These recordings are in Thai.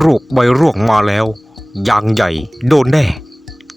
โรคใบร่วงมาแล้ว ยางใหญ่โดนแน่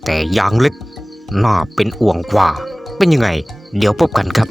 แต่ยางเล็กน่าเป็นอ่วงกว่า เป็นยังไง เดี๋ยวพบกันครับ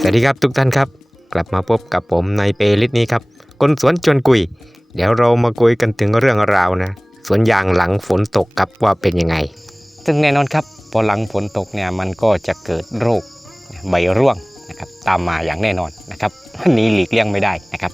สวัสดีครับทุกท่านครับ กลับมาพบกับผมในเปลิสนี้ครับคนสวนชวนกุย เดี๋ยวเรามาคุยกันถึงเรื่องราวนะสวนยางหลังฝนตกครับว่าเป็นยังไง ซึ่งแน่นอนครับพอหลังฝนตกเนี่ยมันก็จะเกิดโรคใบร่วง นะครับตามมาอย่างแน่นอนนะครับอันนี้หลีกเลี่ยงไม่ได้นะครับ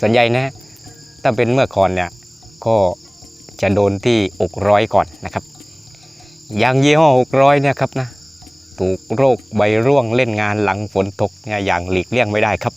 ส่วนใหญ่นะถ้าเป็นเมื่อก่อนเนี่ยก็จะโดนที่อกร้อยก่อนนะครับยางยี่ห้ออกร้อยเนี่ยครับนะถูกโรคใบร่วงเล่นงานหลังฝนตกเนี่ยอย่างหลีกเลี่ยงไม่ได้ครับ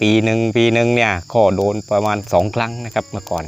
ปีหนึ่งปีหนึ่งเนี่ยก็โดนประมาณสองครั้งนะครับเมื่อก่อน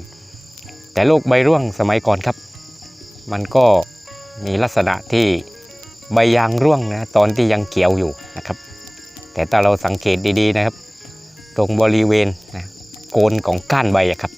แต่โรคใบร่วงสมัยก่อนครับ มันก็มีลักษณะที่ ใบยางร่วงนะตอนที่ยังเขียวอยู่นะครับ แต่ถ้าเราสังเกตดีๆนะครับ ตรงบริเวณนะโคนของก้านใบครับ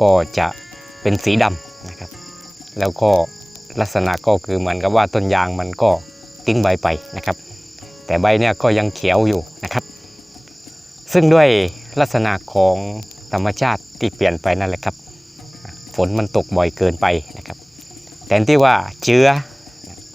ก็จะเป็นสีดำนะครับ แล้วก็ลักษณะก็คือเหมือนกับว่าต้นยางมันก็ติ้งใบไปนะครับ แต่ใบเนี่ยก็ยังเขียวอยู่นะครับ ซึ่งด้วยลักษณะของธรรมชาติที่เปลี่ยนไปนั่นแหละครับ ฝนมันตกบ่อยเกินไปนะครับแทนที่ว่าเชื้อ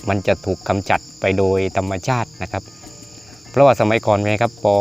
มันจะถูกกำจัดไปโดยธรรมชาตินะครับ เพราะว่าสมัยก่อนไงครับพอ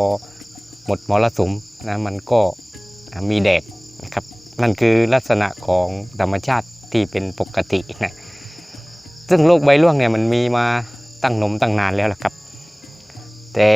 หมดมรสุมนะมันก็มีแดดนะครับนั่นคือลักษณะของธรรมชาติที่เป็นปกตินะซึ่งโรคใบร่วงเนี่ยมันมีมาตั้งนมตั้งนานแล้วล่ะครับ แต่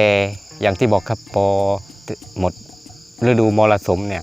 อย่างที่บอกครับพอหมดฤดูมรสุมเนี่ย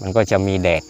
มันก็จะมีแดด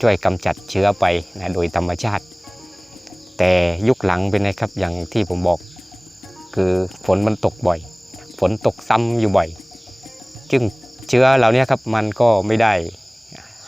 ช่วยกำจัดเชื้อไปนะโดยธรรมชาติ แต่ยุคหลังเป็นไงครับอย่างที่ผมบอก คือฝนมันตกบ่อย ฝนตกซ้ำอยู่บ่อย จึงเชื้อเหล่านี้ครับมันก็ไม่ได้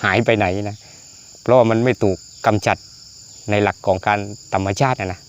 หายไปไหนนะ เพราะว่ามันไม่ถูกกำจัดในหลักของการธรรมชาตินะนะ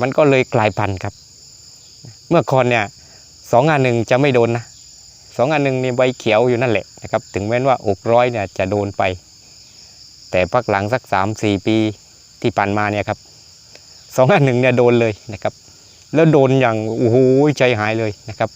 มันก็เลยกลายพันธุ์ครับ เมื่อก่อนเนี่ยสองอันหนึ่งจะไม่โดนนะสองอันหนึ่งนี่ใบเขียวอยู่นั่นแหละนะครับ ถึงแม้ว่าอกร้อยเนี่ยจะโดนไป แต่พักหลังสักสามสี่ปีที่ผ่านมาเนี่ยครับ สองอันหนึ่งเนี่ยโดนเลยนะครับ แล้วโดนอย่างโอ้โหใจหายเลยนะครับ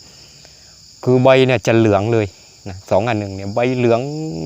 คือใบเนี่ยจะเหลืองเลยนะสองอันหนึ่งเนี่ยใบเหลือง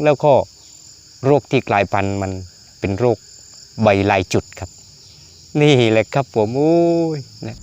แล้วก็โรคที่กลายพันธุ์มันเป็นโรคใบลายจุดครับ นี่แหละครับผมโอ้ยนะ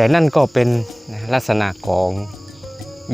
แต่นั่นก็เป็นลักษณะของ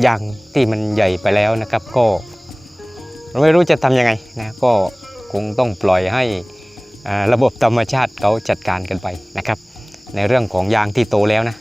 ยางที่มันใหญ่ไปแล้วนะครับ ก็ไม่รู้จะทำยังไงนะก็คงต้องปล่อยให้ระบบธรรมชาติเขาจัดการกันไปนะครับ ในเรื่องของยางที่โตแล้วนะ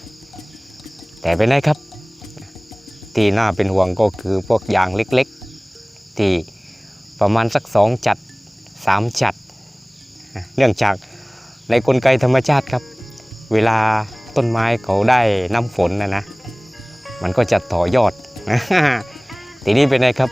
แต่เป็นไงครับ ที่น่าเป็นห่วงก็คือพวกยางเล็กๆ ที่ประมาณสักสองจัดสามจัด เนื่องจากในกลไกธรรมชาติครับ เวลา ต้นไม้เขาได้น้ำฝนนะนะ มันก็จะต่อยอดทีนี้เป็นไงครับ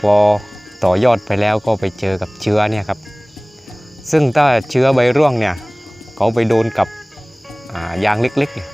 พอต่อยอดไปแล้วก็ไปเจอกับเชื้อเนี่ยครับ ซึ่งถ้าเชื้อใบร่วงเนี่ยเขาไปโดนกับายางเล็กๆเนี่ย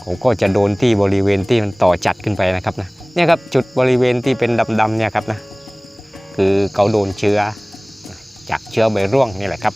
เขาก็จะโดนที่บริเวณที่มันต่อจัดขึ้นไปนะครับนะเนี่ยครับจุดบริเวณที่เป็นดำๆเนี่ยครับนะคือเขาโดนเชื้อจากเชื้อใบร่วงนี่แหละครับ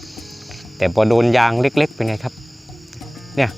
แต่พอโดนยางเล็ก ๆ เป็นไงครับ เนี่ย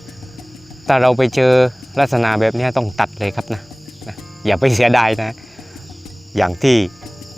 ถ้าเราไปเจอลักษณะแบบนี้ต้องตัดเลยครับนะนะอย่าไปเสียดายนะ อย่างที่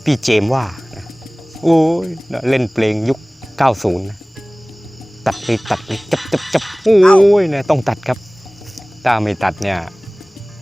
พี่เจมว่านะโอ้ยเล่นเพลงยุค 90นะตัดไปตัดไปจับจับจับโอ้ยนะต้องตัดครับ ถ้าไม่ตัดเนี่ย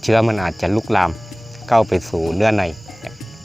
เชื้อมันอาจจะลุกลามเข้าไปสู่เนื้อใน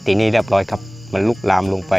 ทีนี้เรียบร้อยครับ มันลุกลามลงไป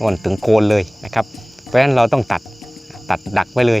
งอนถึงโคนเลยนะครับ เพราะฉะนั้นเราต้องตัดตัดดักไว้เลย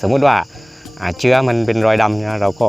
สมมุติว่า เชื้อมันเป็นรอยดำนะเราก็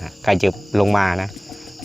อ่าขยับลงมานะ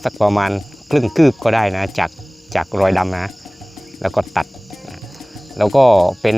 สักประมาณครึ่งคืบก็ได้นะจากจากรอยดำนะ แล้วก็ตัด แล้วก็เป็น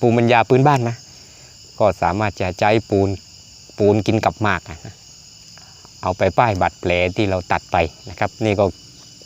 ปูนปัญญาพื้นบ้านนะก็สามารถจะใช้ปูนปูนกินกับหมากนะเอาไปป้ายบาดแผลที่เราตัดไปนะครับ นี่ก็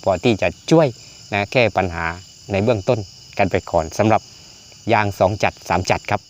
พอที่จะช่วยนะแก้ปัญหาในเบื้องต้นกันไปก่อนสำหรับยางสองจัดสามจัดครับ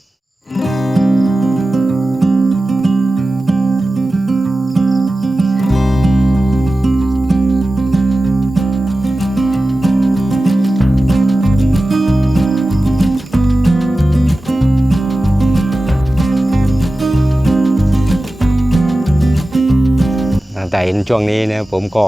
แต่ในช่วงนี้นี่ยผมก็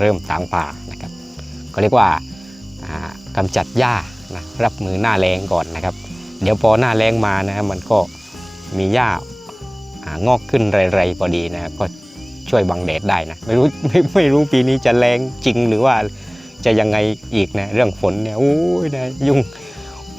เริ่มถางป่านะครับ ก็เรียกว่าอ่ากำจัดหญ้านะรับมือหน้าแรงก่อนนะครับ เดี๋ยวพอหน้าแรงมานะมันก็มีหญ่างอกขึ้นไรๆพอดีนะก็ช่วยบังแดดได้นะไม่รู้ไม่ไม่รู้ปีนี้จะแรงจริงหรือว่าจะยังไงอีกนะเรื่องฝนเนี่ยโอ้ยนะยุ่ง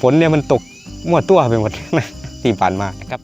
ฝนเนี่ยมันตกมั่วตัวไปหมดนะที่ผ่านมานะครับ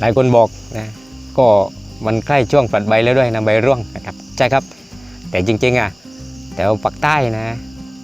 หลายคนบอกนะก็มันใกล้ช่วงฝัดใบแล้วด้วยนะใบร่วงนะครับใช่ครับ แต่จริงๆอะแต่ว่าภาคใต้นะ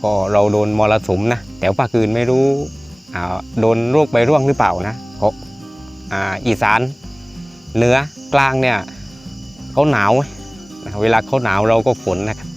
ก็เราโดนมรสุมนะแต่ว่าภาคอื่นไม่รู้อ่าโดนโรคใบร่วงหรือเปล่านะเพราะอ่าอีสานเหนือกลางเนี่ยเขาหนาวนะเวลาเขาหนาวเราก็ฝนนะครับ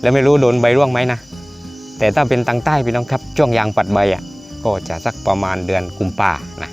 แล้วไม่รู้โดนใบร่วงไหมนะแต่ถ้าเป็นทางใต้พี่น้องครับช่วงยางปัดใบอะก็จะสักประมาณเดือนกุมภานะ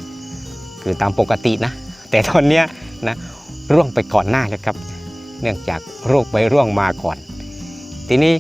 คือตามปกตินะ แต่ตอนเนี้ยนะร่วงไปก่อนหน้าแล้วครับ เนื่องจากโรคใบร่วงมาก่อน ทีนี้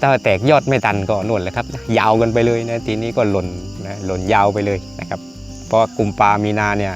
ถ้าแตกยอดไม่ตันก็น่นแหละครับ ยาวกันไปเลยนะทีนี้ก็หล่นนะหล่นยาวไปเลยนะครับ เพราะกุมปามีนาเนี่ย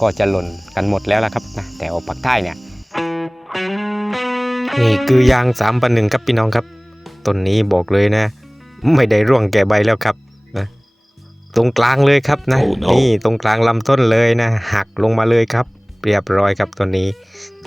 ก็จะหล่นกันหมดแล้วละครับนะแต่ออกปักใต้เนี่ยนี่คือยางสามปันหนึ่งครับพี่น้องครับต้นนี้บอกเลยนะ ไม่ได้ร่วงแก่ใบแล้วครับ ตรงกลางเลยครับนะ Oh no นี่ตรงกลางลำต้นเลยนะ หักลงมาเลยครับเรียบร้อยครับตัวนี้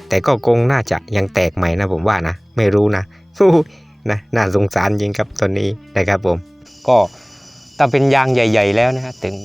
แต่ก็คงน่าจะยังแตกใหม่นะผมว่านะ ไม่รู้นะฟู้นะน่าสงสารจริงครับตัวนี้นะครับผม ก็ถ้าเป็นยางใหญ่ ๆ แล้วนะฮะถึง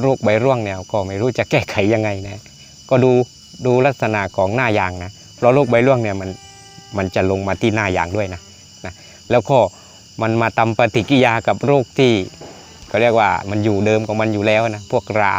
โรคใบร่วงเนี่ยก็ไม่รู้จะแก้ไขยังไงนะ ก็ดูดูลักษณะของหน้ายางนะเพราะโรคใบร่วงเนี่ยมันมันจะลงมาที่หน้ายางด้วยนะนะแล้วก็มันมาทำปฏิกิริยากับโรคที่ เขาเรียกว่ามันอยู่เดิมของมันอยู่แล้วนะพวกรา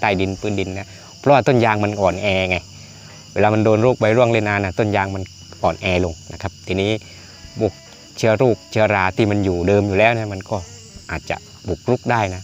ใต้ดินปืนดินนะเพราะว่าต้นยางมันอ่อนแอไง เวลามันโดนโรคใบร่วงเลยนานนะต้นยางมันอ่อนแอลงนะครับ ทีนี้บุกเชื้อโรคเชื้อราที่มันอยู่เดิมอยู่แล้วนะมันก็อาจจะบุกรุกได้นะ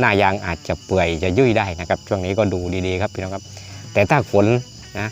หน้ายางอาจจะเปื่อยจะยุ่ยได้นะครับ ช่วงนี้ก็ดูดีๆครับพี่น้องครับ แต่ถ้าฝนนะ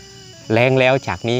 แรงแล้วจากนี้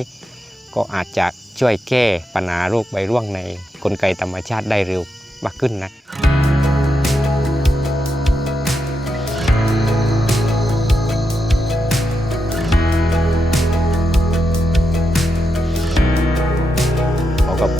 ก็อาจจะช่วยแก้ปัญหาโรคใบร่วงในกลไกธรรมชาติได้เร็วมากขึ้นนะ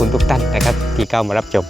คุณทุกท่านนะครับ ที่เข้ามารับชม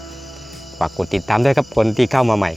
ฝากกดติดตามด้วยครับคนที่เข้ามาใหม่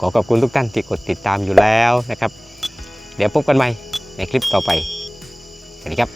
ขอขอบคุณทุกท่านที่กดติดตามอยู่แล้วนะครับ เดี๋ยวพบกันใหม่ในคลิปต่อไปสวัสดีครับ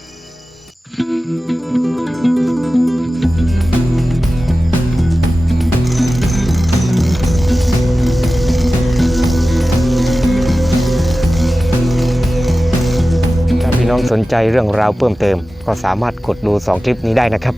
ถ้าพี่น้องสนใจเรื่องราวเพิ่มเติม ก็สามารถกดดู 2 คลิปนี้ได้นะครับ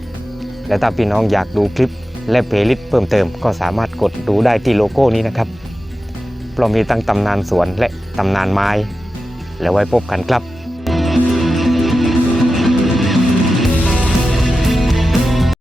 และถ้าพี่น้องอยากดูคลิปและเพลย์ลิสต์เพิ่มเติมก็สามารถกดดูได้ที่โลโก้นี้นะครับเพราะมีตั้งตำนานสวนและตำนานไม้ แล้วไว้พบกันครับ